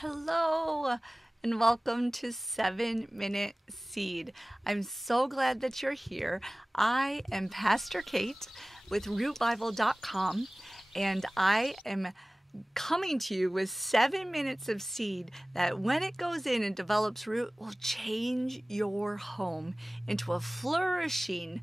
Hello, and welcome to 7 Minute Seed. I'm so glad that you're here. I am Pastor Katie with rootbible.com, and I am coming to you with seven minutes of seed that, when it goes in and develops root, will change your home into a flourishing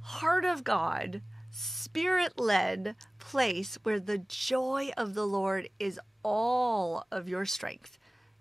heart of God, spirit led place where the joy of the Lord is all of your strength.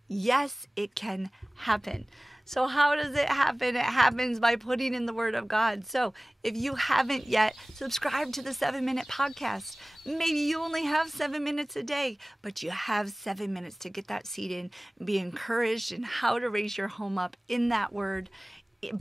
Yes, it can happen. So, how does it happen? It happens by putting in the Word of God. So, if you haven't yet, subscribe to the seven minute podcast. Maybe you only have seven minutes a day, but you have seven minutes to get that seed in, be encouraged in how to raise your home up in that Word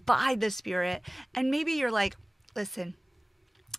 by the Spirit. And maybe you're like, listen,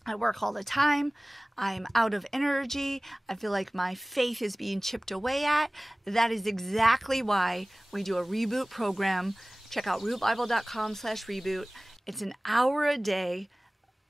I work all the time. I'm out of energy. I feel like my faith is being chipped away at. That is exactly why we do a reboot program check out rootbible.com slash reboot. It's an hour a day,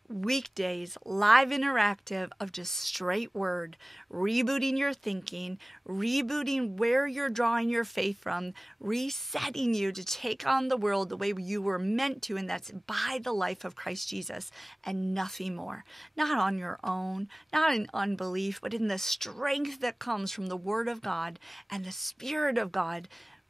weekdays, live interactive of just straight word, rebooting your thinking, rebooting where you're drawing your faith from, resetting you to take on the world the way you were meant to, and that's by the life of Christ Jesus and nothing more. Not on your own, not in unbelief, but in the strength that comes from the Word of God and the Spirit of God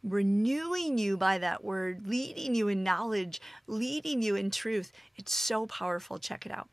renewing you by that word, leading you in knowledge, leading you in truth. It's so powerful. Check it out.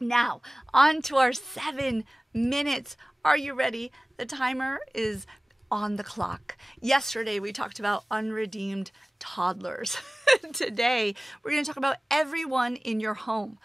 Now, on to our seven minutes. Are you ready? The timer is on the clock. Yesterday, we talked about unredeemed toddlers. Today, we're going to talk about everyone in your home.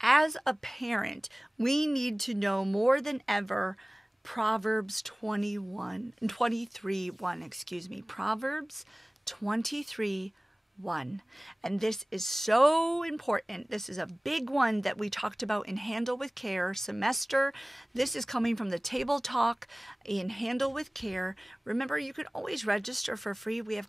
As a parent, we need to know more than ever Proverbs 21, 23, 1, excuse me. Proverbs 23, 1. And this is so important. This is a big one that we talked about in Handle with Care semester. This is coming from the table talk in Handle with Care. Remember, you can always register for free. We have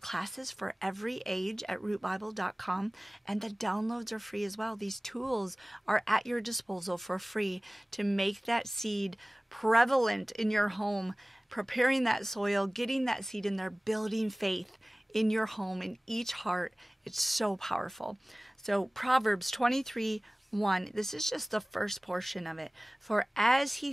classes for every age at rootbible.com, and the downloads are free as well. These tools are at your disposal for free to make that seed prevalent in your home, preparing that soil, getting that seed in there, building faith in your home, in each heart. It's so powerful. So, Proverbs 23 1, this is just the first portion of it. For as he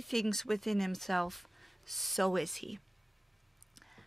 thinks within himself, so is he.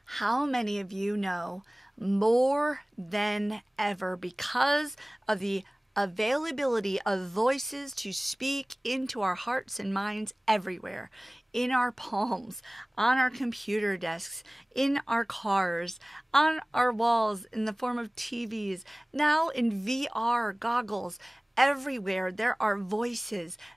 How many of you know more than ever because of the availability of voices to speak into our hearts and minds everywhere in our palms, on our computer desks, in our cars, on our walls in the form of TVs, now in VR goggles. Everywhere there are voices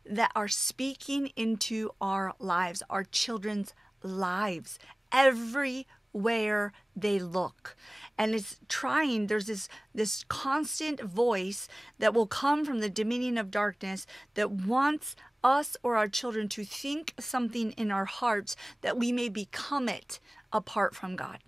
that are speaking into our lives, our children's lives. Every where they look. And it's trying there's this this constant voice that will come from the dominion of darkness that wants us or our children to think something in our hearts that we may become it apart from God.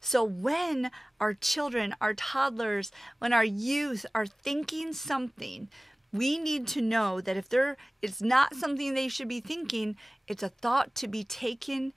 So when our children our toddlers when our youth are thinking something we need to know that if they're it's not something they should be thinking it's a thought to be taken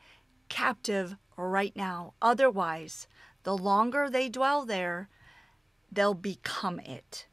captive right now. Otherwise, the longer they dwell there, they'll become it.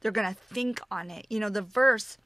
They're going to think on it. You know, the verse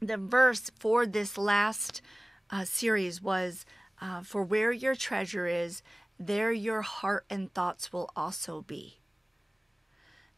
the verse for this last uh, series was uh, for where your treasure is, there your heart and thoughts will also be.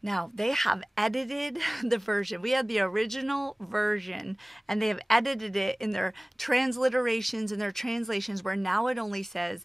Now, they have edited the version. We had the original version, and they have edited it in their transliterations and their translations, where now it only says,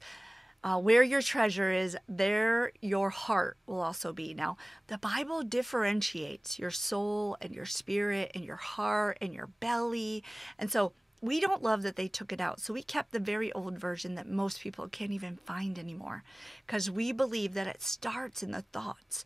uh, where your treasure is, there your heart will also be. Now, the Bible differentiates your soul and your spirit and your heart and your belly. And so we don't love that they took it out. So we kept the very old version that most people can't even find anymore because we believe that it starts in the thoughts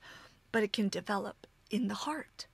but it can develop in the heart.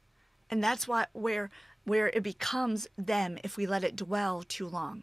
And that's what where where it becomes them if we let it dwell too long.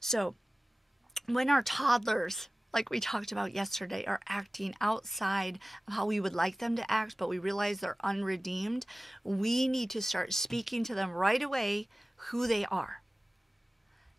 So when our toddlers like we talked about yesterday, are acting outside of how we would like them to act, but we realize they're unredeemed, we need to start speaking to them right away who they are.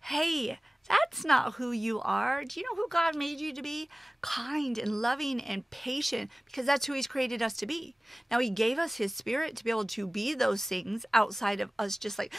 Hey, That's not who you are. Do you know who God made you to be? Kind and loving and patient because that's who He's created us to be. Now, He gave us His Spirit to be able to be those things outside of us just like,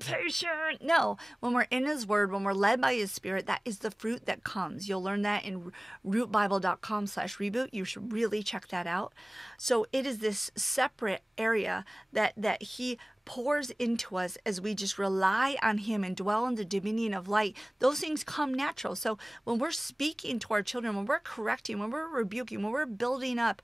patient. No, when we're in His Word, when we're led by His Spirit, that is the fruit that comes. You'll learn that in rootbible.com slash reboot. You should really check that out. So it is this separate area that, that He pours into us as we just rely on Him and dwell in the dominion of light, those things come natural. So when we're speaking to our children, when we're correcting, when we're rebuking, when we're building up,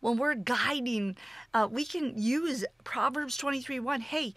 when we're guiding, uh, we can use Proverbs 23 1. Hey,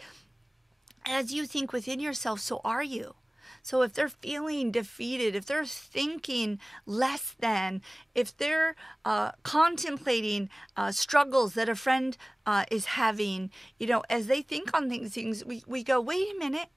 as you think within yourself, so are you. So if they're feeling defeated, if they're thinking less than, if they're uh, contemplating uh, struggles that a friend uh, is having, you know, as they think on things, things we, we go, wait a minute,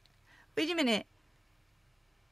wait a minute.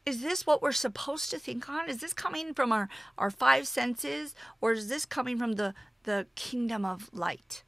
Is this what we're supposed to think on? Is this coming from our, our five senses or is this coming from the, the kingdom of light?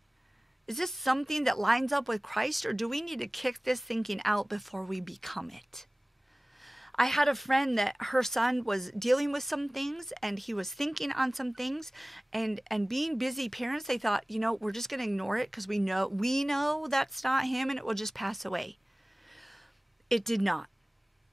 Is this something that lines up with Christ or do we need to kick this thinking out before we become it? I had a friend that her son was dealing with some things and he was thinking on some things and and being busy parents they thought, you know, we're just going to ignore it because we know we know that's not him and it will just pass away. It did not.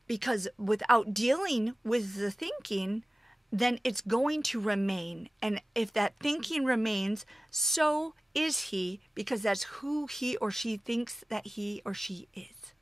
Because without dealing with the thinking, then it's going to remain. And if that thinking remains, so is he because that's who he or she thinks that he or she is.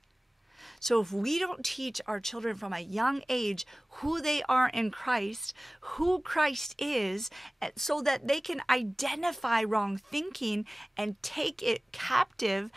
So if we don't teach our children from a young age who they are in Christ, who Christ is, so that they can identify wrong thinking and take it captive,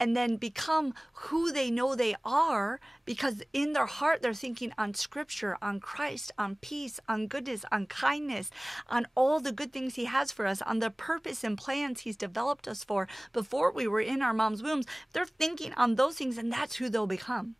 and then become who they know they are because in their heart they're thinking on scripture, on Christ, on peace, on goodness, on kindness, on all the good things He has for us, on the purpose and plans He's developed us for before we were in our mom's wombs. They're thinking on those things, and that's who they'll become.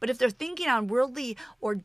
But if they're thinking on worldly or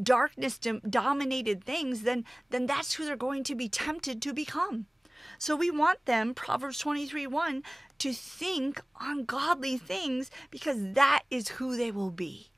darkness dominated things, then then that's who they're going to be tempted to become. So we want them, Proverbs 23 1, to think on godly things because that is who they will be.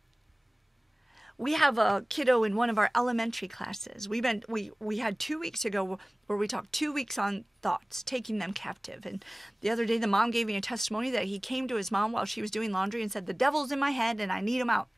We have a kiddo in one of our elementary classes. We've been we we had two weeks ago where we talked two weeks on thoughts, taking them captive. And the other day the mom gave me a testimony that he came to his mom while she was doing laundry and said, The devil's in my head and I need him out.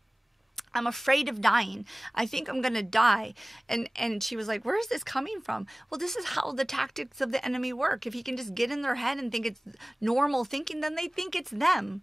I'm afraid of dying. I think I'm going to die. And and she was like, "Where is this coming from?" Well, this is how the tactics of the enemy work. If he can just get in their head and think it's normal thinking, then they think it's them.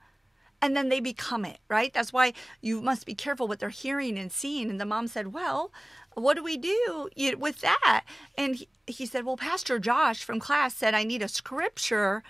And then they become it, right? That's why you must be careful what they're hearing and seeing. And the mom said, "Well, what do we do with that?" And he, he said, "Well, Pastor Josh from class said I need a scripture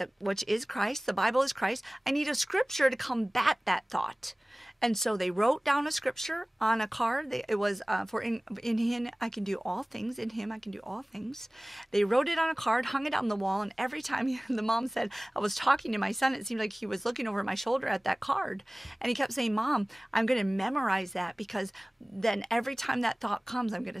which is Christ, the Bible is Christ. I need a scripture to combat that thought." And so they wrote down a scripture on a card. They, it was uh, for in, in him I can do all things. In him I can do all things. They wrote it on a card, hung it on the wall, and every time he, the mom said I was talking to my son, it seemed like he was looking over my shoulder at that card, and he kept saying, "Mom, I'm going to memorize that because then every time that thought comes, I'm going to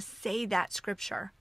say that scripture."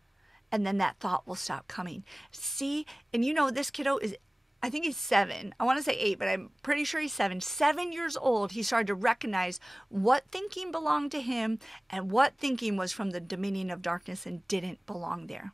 And then that thought will stop coming. See, and you know, this kiddo is I think he's seven. I want to say eight, but I'm pretty sure he's seven. Seven years old, he started to recognize what thinking belonged to him and what thinking was from the dominion of darkness and didn't belong there.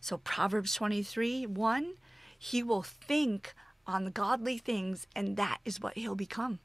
So, Proverbs 23 1, he will think on godly things, and that is what he'll become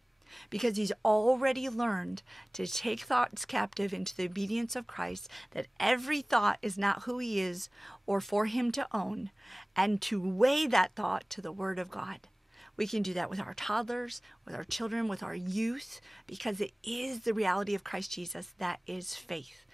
because he's already learned to take thoughts captive into the obedience of Christ, that every thought is not who he is or for him to own, and to weigh that thought to the Word of God. We can do that with our toddlers, with our children, with our youth, because it is the reality of Christ Jesus that is faith.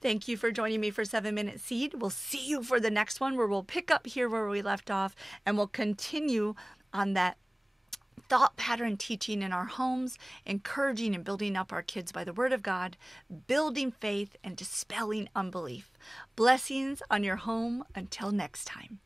Thank you for joining me for 7 Minute Seed. We'll see you for the next one where we'll pick up here where we left off and we'll continue on that thought pattern teaching in our homes, encouraging and building up our kids by the Word of God, building faith, and dispelling unbelief. Blessings on your home until next time.